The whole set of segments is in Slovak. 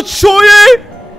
Čo je?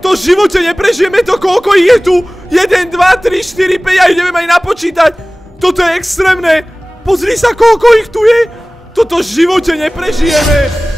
To v živote neprežijeme to, koľko je tu? 1, 2, 3, 4, 5, ja neviem aj napočítať. Toto je extrémne. Pozri sa, koľko ich tu je. Toto v živote neprežijeme.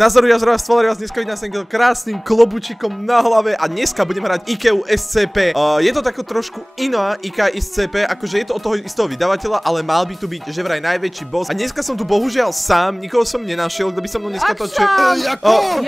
Nazoru ja zrovna stvolali vás dneska vidím s krásnym klobučikom na hlave a dneska budem hrať IKEA SCP. Uh, je to tako trošku iná IKEA SCP, akože je to od toho istého vydavateľa, ale mal by tu byť že vraj najväčší boss. A dneska som tu bohužiaľ sám, nikoho som nenašiel, kto by som mnou dneska točil. Ja som!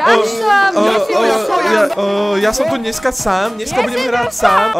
Ja som tu dneska sám, dneska budem hrať sám.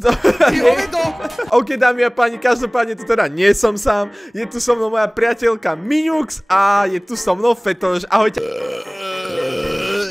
OK, dámy a páni, každopádne tu teda nie som sám. Je tu so mnou moja priateľka Minux a je tu so mnou Fetoš, ahojte.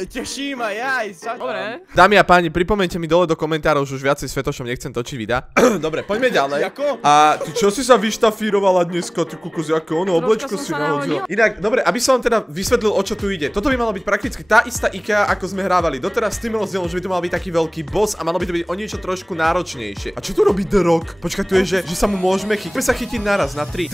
Teší ma, jaj, Dobre. Dámy a páni, pripomeňte mi dole do komentárov, že už viacej s Fetošom nechcem točiť videa. Dobre, poďme ďalej. Jako? A ty čo si sa vyštafírovala dneska, ty kukos, aké ono oblečko si nahodila. Inak, dobre, aby som vám teda vysvetlil, o čo tu ide. Toto by malo byť prakticky tá istá IKEA, ako sme hrávali doteraz, s tým rozdielom, že by to mal byť taký veľký boss a malo by to byť o niečo trošku náročnejšie. A čo tu robí The Rock? Počkaj, tu je, že, že sa mu môžeme chytiť. Poďme sa chytiť naraz na 3.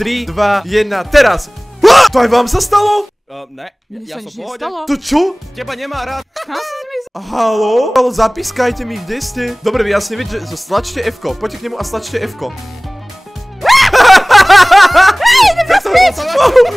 3, 2, 1, teraz! To aj vám sa stalo? Uh, ne, Mne ja sa som nič v pohode. To čo? Teba nemá rád. Halo? Halo, zapískajte mi, kde ste? Dobre, vy jasne viete, že stlačte F-ko. Poďte k nemu a stlačte F-ko.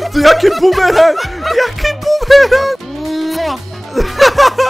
To je jaký bumerang! Jaký bumerang!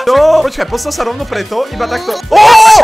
No, počkaj, postav sa rovno preto, iba takto. Oh!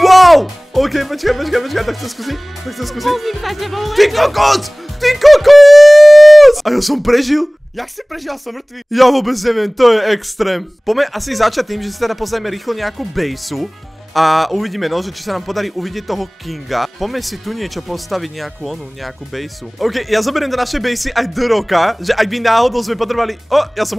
Wow! OK, počkaj, počkaj, počkaj, tak chcem skúsiť, tak za tebou Ty kokos! Ty kokos! A ja som prežil? Jak si prežil, som mŕtvý. Ja vôbec neviem, to je extrém. Poďme asi začať tým, že si teda pozrieme rýchlo nejakú baseu a uvidíme no, že či sa nám podarí uvidieť toho Kinga. Poďme si tu niečo postaviť, nejakú onu, nejakú baseu. OK, ja zoberiem do našej basey aj do roka, že ak by náhodou sme potrebovali... O, ja som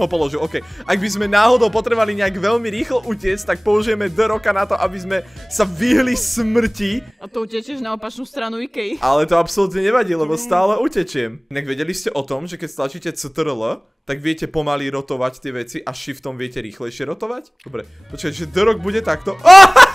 ho položil, OK. Ak by sme náhodou potrebovali nejak veľmi rýchlo utiecť, tak použijeme do roka na to, aby sme sa vyhli smrti. A to utečieš na opačnú stranu Ikei. Ale to absolútne nevadí, lebo stále utečiem. Inak vedeli ste o tom, že keď stlačíte CTRL, tak viete pomaly rotovať tie veci a shiftom viete rýchlejšie rotovať? Dobre, počkaj, že The Rock bude takto.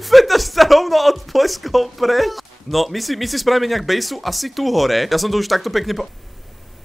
Fetaš sa rovno odpleskol preč. No, my si, my si spravíme nejak baseu asi tu hore. Ja som to už takto pekne po...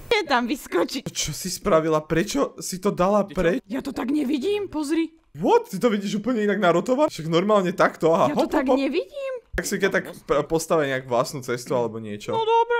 Je tam vyskočiť. Čo si spravila? Prečo si to dala preč? Ja to tak nevidím, pozri. What? Ty to vidíš úplne inak narotovať? Však normálne takto, aha. Ja to hop, tak hop, hop. nevidím. Tak si keď tak p- postavia nejak vlastnú cestu alebo niečo. No dobre.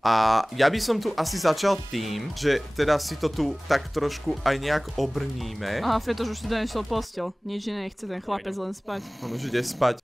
A ja by som tu asi začal tým, že teda si to tu tak trošku aj nejak obrníme. Aha, Fetoš už si donesol postel. Nič iné nechce ten chlapec len spať. On už ide spať.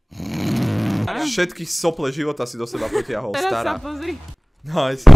Všetky sople života si do seba potiahol, Teraz sa stará. pozri. Nice.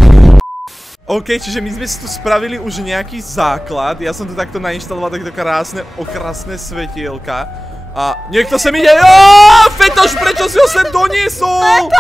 OK, čiže my sme si tu spravili už nejaký základ. Ja som tu takto nainštaloval takéto krásne, okrasné svetielka. A niekto sem ide. Aaaa, Fetoš, prečo si ho sem doniesol?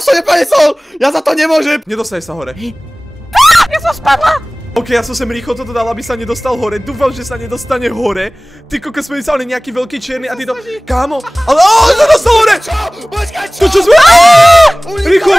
Ja, ja som nepanesol. Ja za to nemôžem. Nedostane sa hore. Ja som spadla! OK, ja som sem rýchlo toto dal, aby sa nedostal hore. Dúfam, že sa nedostane hore. Ty kokos sme mysleli nejaký veľký čierny a ty to... Kámo, ale oh, sa dostal hore! Čo? Počkaj, čo? To čo sme... Rýchlo!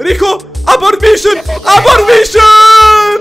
Rýchlo. Abort mission! Abort mission!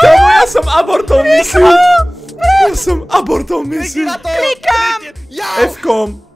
Kámo, ja som abortol misiu! Ja som abortol misiu! Klikám. F-kom!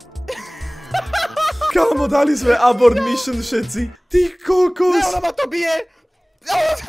Kámo, dali sme abort mission všetci. Ty Ne, kokos! ona ma to bije.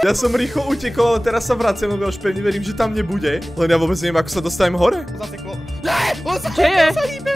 Ja som rýchlo utekol, ale teraz sa vraciam, lebo ja už pevne verím, že tam nebude. Len ja vôbec neviem, ako sa dostanem hore. Zaseklo. Ne, on sa, Čo je? on sa hýbe.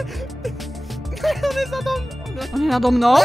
On je za dom. On je nado mnou.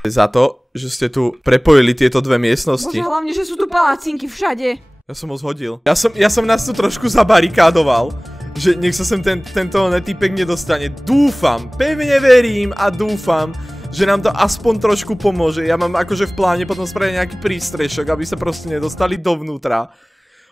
Za to, že ste tu prepojili tieto dve miestnosti. Bože, hlavne, že sú tu palacinky všade. Ja som ho zhodil. Ja som, ja som nás tu trošku zabarikádoval. Že nech sa sem ten, tento netýpek nedostane. Dúfam, pevne verím a dúfam, že nám to aspoň trošku pomôže. Ja mám akože v pláne potom spraviť nejaký prístrešok, aby sa proste nedostali dovnútra.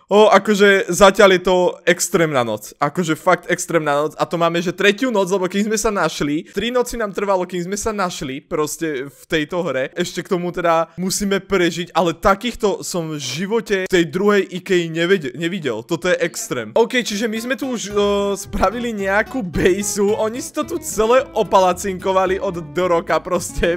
O, akože zatiaľ je to extrémna noc. Akože fakt extrémna noc. A to máme, že tretiu noc, lebo keď sme sa našli, tri noci nám trvalo, kým sme sa našli proste v tejto hre. Ešte k tomu teda musíme prežiť, ale takýchto som v živote tej druhej Ikei nevidel. Toto je extrém. OK, čiže my sme tu už uh, spravili nejakú baseu. Oni si to tu celé opalacinkovali od do roka proste.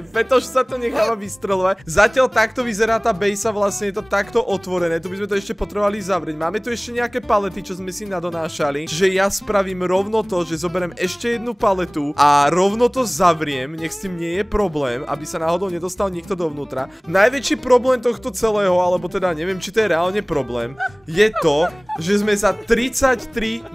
Fetoš sa to necháva vystrelovať. Zatiaľ takto vyzerá tá base vlastne je to takto otvorené. Tu by sme to ešte potrebovali zavrieť. Uzavrieť. Máme tu ešte nejaké palety, čo sme si nadonášali. Že ja spravím rovno to, že zoberiem ešte jednu paletu a rovno to zavriem, nech s tým nie je problém, aby sa náhodou nedostal nikto dovnútra. Najväčší problém tohto celého, alebo teda neviem, či to je reálne problém, je to, že sme za 33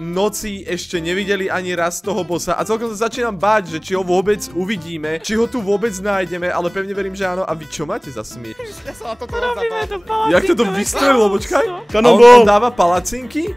nocí ešte nevideli ani raz toho bossa a celkom sa začínam báť, že či ho vôbec uvidíme, či ho tu vôbec nájdeme, ale pevne verím, že áno. A vy čo máte za smiech? Ja. Jak to to vystrelilo, počkaj? A dáva palacinky?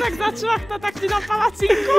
Tak začvachta, tak ti dám palacinku.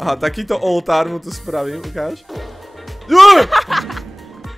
Aha, takýto oltár mu tu spravím, ukáž.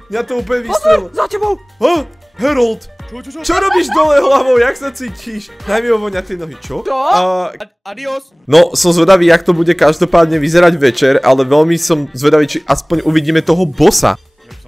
Mňa to úplne vystrelilo. Za tebou. Ha, Harold, Čo, čo, čo? čo robíš dole hlavou, jak sa cítiš? Daj mi ovoňať tie nohy, čo? Čo? A- Adios. no, som zvedavý, jak to bude každopádne vyzerať večer, ale veľmi som zvedavý, či aspoň uvidíme toho bossa.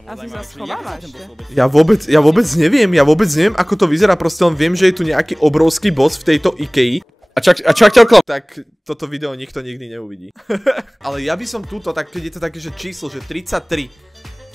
Asi sa schovávaš. Ja vôbec, ja vôbec neviem, ja vôbec neviem, ako to vyzerá, proste len viem, že je tu nejaký obrovský boss v tejto Ikei. A čak, a čak ťa. Tak toto video nikto nikdy neuvidí. ale ja by som túto, tak keď je to také, že číslo, že 33,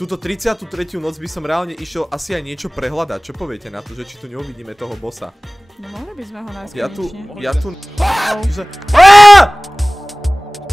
túto 33. noc by som reálne išiel asi aj niečo prehľadať. Čo poviete na to, že či tu neuvidíme toho bossa? No mohli by sme ho nájsť Ja tu, ja tu...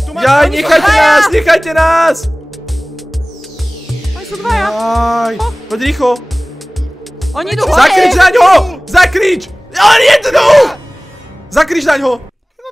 Pani- nechajte nás, nechajte nás! Sú dvaja. Aj, poď rýchlo. Oni idú hore. Zakrič na ňo! Zakrič! On je tu! Zakrič na ňo!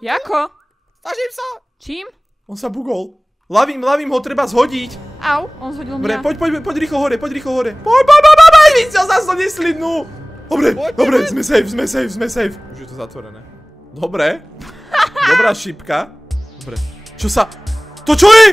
Jako? Snažím sa. Čím? On sa bugol. Lavím, lavím ho, treba zhodiť. Au, on zhodil Dobre, mňa. poď, poď, poď rýchlo hore, poď rýchlo hore. Poď, poď, poď, poď, poď, vidíte, zase to neslidnú. Dobre, dobre, sme safe, sme safe, sme safe. Už je to zatvorené. Dobre. Dobrá šipka. Dobre. Čo sa... To čo je?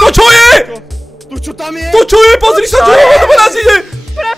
To čo je? Čo? Tu čo tam je? To čo je? Pozri sa, čo je? On po nás ide.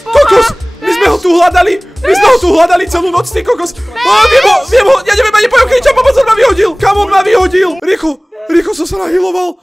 Kokos, my sme ho tu hľadali, my sme ho tu hľadali celú noc, ty kokos. Á, viem ho, viem ho, ja neviem ani po kriča, pomoc, on ma vyhodil. Kam on ma vyhodil? Rýchlo, rýchlo som sa nahiloval.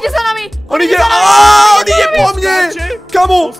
Ide za nami. On ide, á, on ide po mne. Kamo,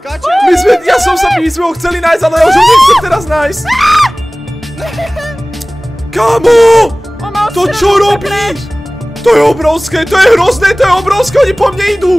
my sme, ja som sa, my sme ho chceli nájsť, ale ja už ho nechcem teraz nájsť. Kamo, to čo robí? To je obrovské, to je hrozné, to je obrovské, oni po mne idú.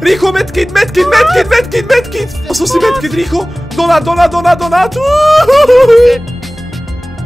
Rýchlo, medkit, medkit, medkit, medkit, medkit. Som si medkit, rýchlo. Donát, donát, donát, donát.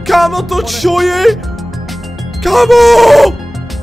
Kámo, to čo je? Kámo,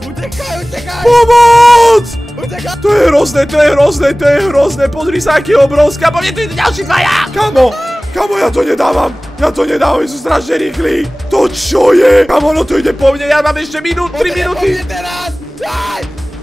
Utekaj, utekaj. pomoc! Utekaj. To je hrozné, to je hrozné, to je hrozné, pozri sa, aký je obrovský, a po mne tu ďalší dvaja! Kamo, kamo, ja to nedávam, ja to nedávam, sú strašne rýchli. To čo je? Kamo, no to ide po mne, ja mám ešte minút, 3 Utekaj po minúty. mne teraz. Aj.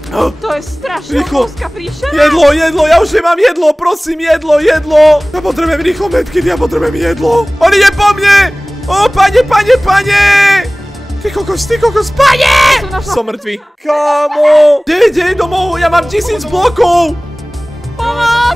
To je strašne Rýchlo. obrovská príšera. Jedlo, jedlo, ja už nemám jedlo, prosím, jedlo, jedlo. Ja potrebujem rýchlo medkit, ja potrebujem jedlo. On ide po mne! O, pane, pane, pane! Ty kokos, ty kokos, pane! Som mŕtvý. Kamo! Kde, kde, domov, ja mám tisíc blokov! Pomoc!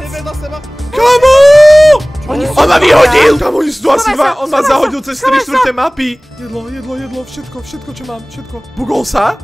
Sú On ma vyhodil! Kamo, oni sú tu asi dva, on ma zahodil cez 3 schovaj sa. štvrté mapy. Jedlo, jedlo, jedlo, všetko, všetko, čo mám, všetko. Bugol sa?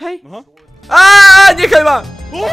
Hej, Aha. Á, nechaj ma! Ó,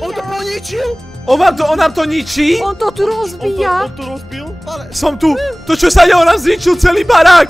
On to poničil. On vám to, on nám to ničí? on to tu On to, rozbíja. on to rozbil. Ale... Som tu! To čo sa deje, on nám zničil celý barák!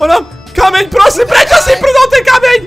On nám... Kameň, prosím, prečo si prdol ten kameň?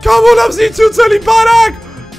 Kamo nám zničil celý barák!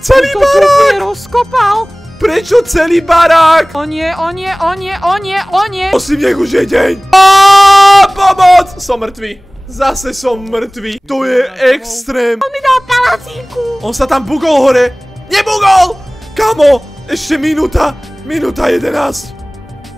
Celý To tu barák! úplne rozkopal. Prečo celý barák? On je, on je, on je, on je, on je. Prosím, nech už je deň! Aaaa, pomoc! Som mŕtvý. Zase som mŕtvý. To je extrém. On mi dal palacinku. On sa tam bugol hore. Nebugol! Kamo, ešte minúta. Minúta 11.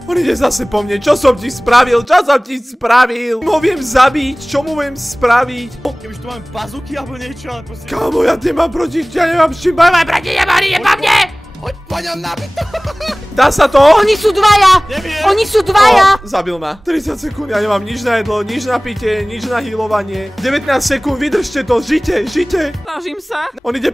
On ide zase po mne. Čo som ti spravil? Čo som ti spravil? Mo viem zabiť? Čo mu viem spraviť? Kebyže tu máme bazuky alebo niečo, ale proste... Kámo, ja nemám proti, ja nemám s čím bojovať proti on ide po mne! Hoď po ňom to. Dá sa to? Oni sú dvaja. Neviem. Oni sú dvaja. O, zabil ma. 30 sekúnd, ja nemám nič na jedlo, nič na pitie, nič na healovanie. 19 sekúnd, vydržte to, žite, žite. Snažím sa. On ide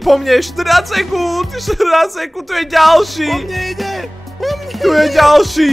po mne, 14 sekúnd, 14 sekúnd, tu je ďalší. Po mne ide. Po mne Tu je ďalší.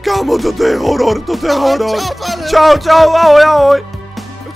Kámo, toto je horor, toto je horor. čau. Čau, čau, ahoj, ahoj.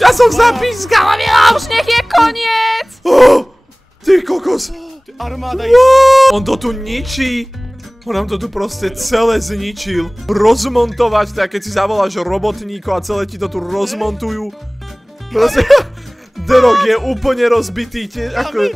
Ja som zapískal, Už nech je koniec. oh, Ty kokos. Armáda On to tu ničí. On nám to tu proste celé zničil. Rozmontovať, tak keď si zavoláš robotníkov a celé ti to tu rozmontujú. Proste, Derok je úplne rozbitý, tie, Ako...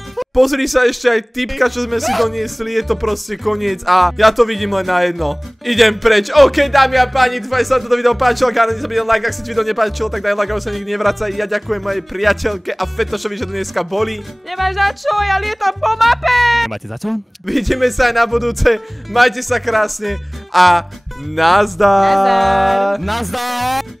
Pozri sa ešte aj typka, čo sme si doniesli, je to proste koniec a ja to vidím len na jedno. Idem preč. OK, dámy a páni, dúfam, sa toto video páčilo, káne nezabudni like, ak si ti video nepáčilo, tak daj like, aby sa nikdy nevracaj. Ja ďakujem mojej priateľke a Fetošovi, že tu dneska boli. Nemáš za čo, ja lietam po mape! Máte za čo? Vidíme sa aj na budúce, majte sa krásne a nazdar. Nazdar. Nazdar!